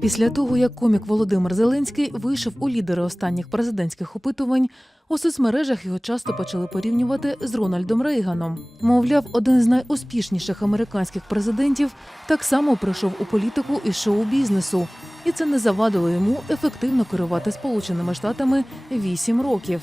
Після того, як комік Володимир Зеленський вийшов у лідери останніх президентських опитувань, у соцмережах його часто почали порівнювати з Рональдом Рейганом. Мовляв, один з найуспішніших американських президентів так само прийшов у політику і шоу-бізнесу, і це не завадило йому ефективно керувати Сполученими Штатами 8 років.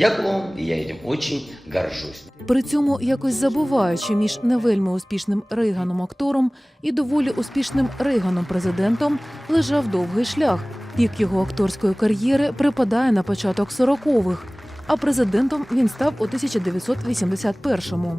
Я клоун, и я этим очень горжусь. При цьому якось забувають, що між не вельми успішним Рейганом актором і доволі успішним Рейганом президентом лежав довгий шлях. Пік його акторської кар'єри припадає на початок 40-х, а президентом він став у 1981-му.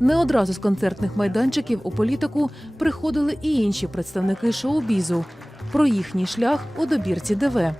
Не одразу з концертних майданчиків у політику приходили і інші представники шоу-бізу. Про їхній шлях у добірці ДВ.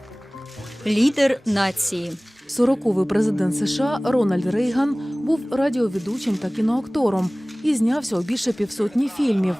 Лідер нації. 40-й президент США Рональд Рейган був радіоведучим та кіноактором і знявся у більше півсотні фільмів.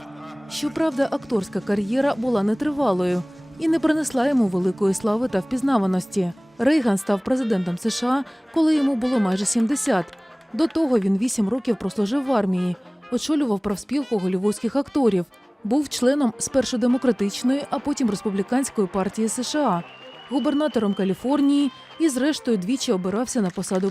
Щоправда, акторська кар'єра була нетривалою і не принесла йому великої слави та впізнаваності. Рейган став президентом США, коли йому було майже 70. До того він 8 років прослужив в армії, очолював профспілку голівудських акторів, був членом спершу демократичної, а потім республіканської партії США, губернатором Каліфорнії і, зрештою, двічі обирався на посаду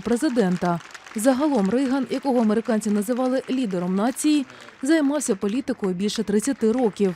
президента. Загалом Рейган, якого американці називали лідером нації, займався політикою більше 30 років.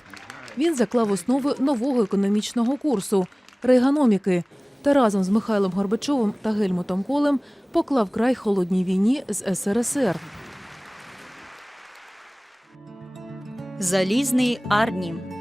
Він заклав основи нового економічного курсу рейганоміки та разом з Михайлом Горбачовим та Гельмутом Колем поклав край холодній війні з СРСР. Залізний Арні.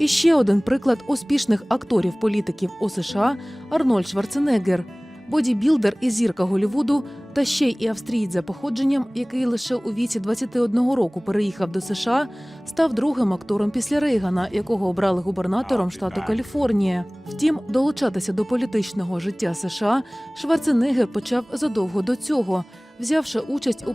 І ще один приклад успішних акторів-політиків у США Арнольд Шварценеггер, бодібілдер і зірка Голлівуду, та ще й і австрієць за походженням, який лише у віці 21 року переїхав до США, став другим актором після Рейгана, якого обрали губернатором штату Каліфорнія. Втім, долучатися до політичного життя США Шварценеггер почав задовго до цього, взявши участь у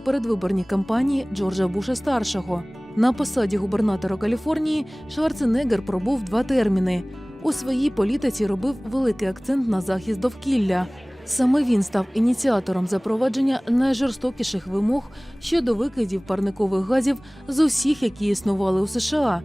передвиборній кампанії Джорджа Буша старшого. На посаді губернатора Каліфорнії Шварценеггер пробув два терміни. У своїй політиці робив великий акцент на захист довкілля. Саме він став ініціатором запровадження найжорстокіших вимог щодо викидів парникових газів з усіх, які існували у США.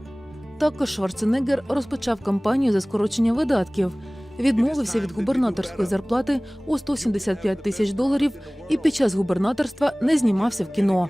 Також Шварценеггер розпочав кампанію за скорочення видатків, відмовився від губернаторської зарплати у 175 тисяч доларів і під час губернаторства не знімався в кіно.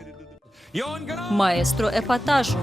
Маестро епатажу.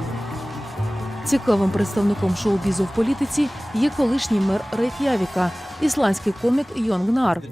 Цікавим представником шоу-бізу в політиці є колишній мер Рейк'явіка, ісландський комік Йон Гнар,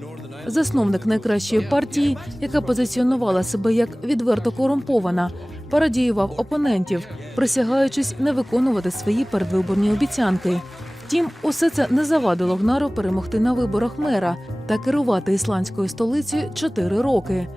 засновник найкращої партії, яка позиціонувала себе як відверто корумпована, парадіював опонентів, присягаючись не виконувати свої передвиборні обіцянки. Втім, усе це не завадило Гнару перемогти на виборах мера та керувати ісландською столицею чотири роки.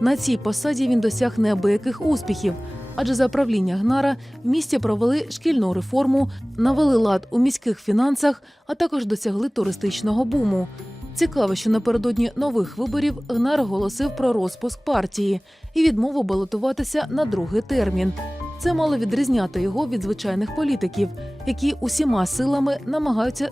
На цій посаді він досяг неабияких успіхів, адже за правління Гнара в місті провели шкільну реформу, навели лад у міських фінансах, а також досягли туристичного буму. Цікаво, що напередодні нових виборів Гнар оголосив про розпуск партії і відмову балотуватися на другий термін. Це мало відрізняти його від звичайних політиків, які усіма силами намагаються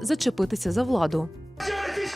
зачепитися за владу.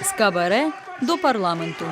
З кабаре до парламенту.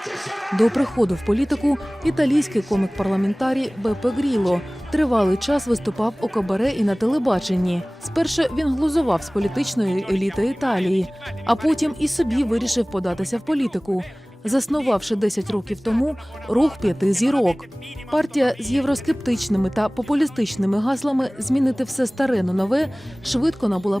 До приходу в політику італійський комік-парламентарій Бепе Гріло тривалий час виступав у кабаре і на телебаченні. Спершу він глузував з політичної еліти Італії, а потім і собі вирішив податися в політику. Заснувавши 10 років тому рух п'яти зірок. Партія з євроскептичними та популістичними гаслами змінити все старе на нове швидко набула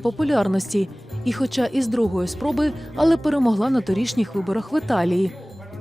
популярності. І, хоча із другої спроби, але перемогла на торішніх виборах в Італії.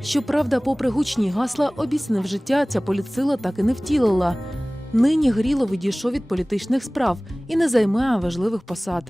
Щоправда, попри гучні гасла, обіцяне в життя ця політсила так і не втілила. Нині Гріло відійшов від політичних справ і не займає важливих посад.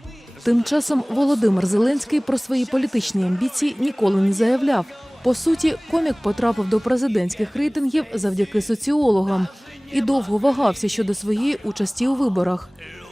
Тим часом Володимир Зеленський про свої політичні амбіції ніколи не заявляв. По суті, комік потрапив до президентських рейтингів завдяки соціологам і довго вагався щодо своєї участі у виборах.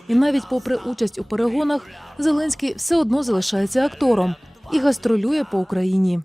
І навіть попри участь у перегонах, Зеленський все одно залишається актором і гастролює по Україні.